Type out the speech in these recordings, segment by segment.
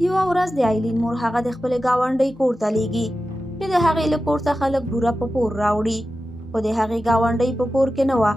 یوه ورځ د آیلین مور هغه د خپلې ګاونډۍ کور ته لیږي چې د هغې له کور څخه لږ بوره په پور راوړي. خو د هغې ګاونډۍ په کور کې نه وه.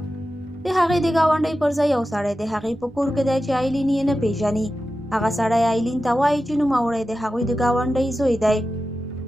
د هغې د ګاونډۍ پر ځای یو سړی د هغې په کور کې دی چې آیلین یې نه پیژني هغه سړی آیلین ته وایي چې نوموړی د هغوی د ګاونډۍ زوی دی.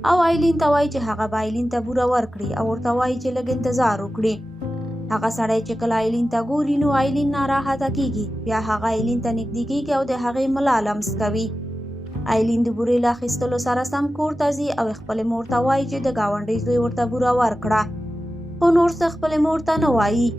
او آیلین ته وایي چې هغه به آیلین ته بوره ورکړي او ورته وایي چې لږ انتظار وکړي. هغه سړی چې کله آیلین ته ګوري نو آیلین ناراحته کیږي بیا هغه آیلین ته نږدې کیږي او د هغې ملا لمس کوي آیلین د بورې له اخیستلو سره سم کور ته ځي او خپلې مور ته وایي چې د ګاونډۍ زوی ورته بوره ورکړه. خو نور څه خپلې مور ته نه وایي.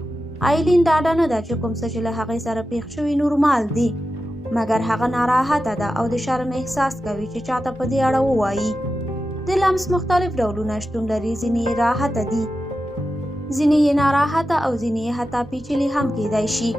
آیلین ډاډه نه ده چې کوم څه چې له هغې سره پیښ شوي نورمال دي. مګر هغه ناراحته ده او د شرم احساس کوي چې چاته په دې اړه ووایي. د لمس مختلف ډولونه شتون لري ځینې راحته دي. ځینې یې ناراحته او ځینې یې حتی پیچلي هم کیدای شي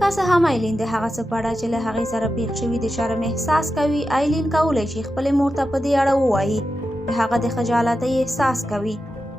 که څه هم آیلین د هغه څه په اړه چې له هغې سره پیښ شوي د شرم احساس کوي آیلین کولی شي خپلې مور ته په دې اړه ووایي. چې هغه د خجالتۍ احساس کوي.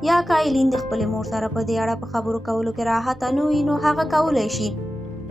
یا که آیلین د خپلې مور سره په دې اړه په خبرو کولو کې راحته نه وي نو هغه کولی شي.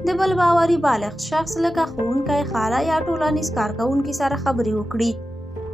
د بل باوري بالغ شخص لکه ښوونکی خاله یا ټولنیز کارکوونکي سره خبرې وکړي.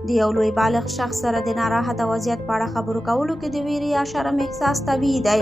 د یو لوی بالغ شخص سره د ناراحته وضعیت په اړه خبرو کولو کې د ویرې یا شرم احساس طبیعي دی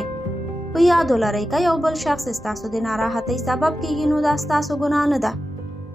په یاد ولرئ که یو بل شخص ستاسو د ناراحتۍ سبب کیږي نو دا ستاسو ګناه نه ده.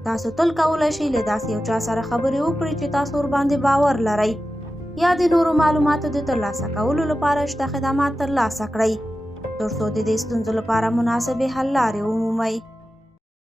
تاسو تل کولی شئ له داسې یو چا سره خبرې وکړئ چې تاسو ورباندې باور لرئ. یا د نورو معلوماتو د ترلاسه کولو لپاره شته خدمات ترلاسه کړئ. ترڅو د دې ستونزو لپاره مناسبې حل لارې ومومئ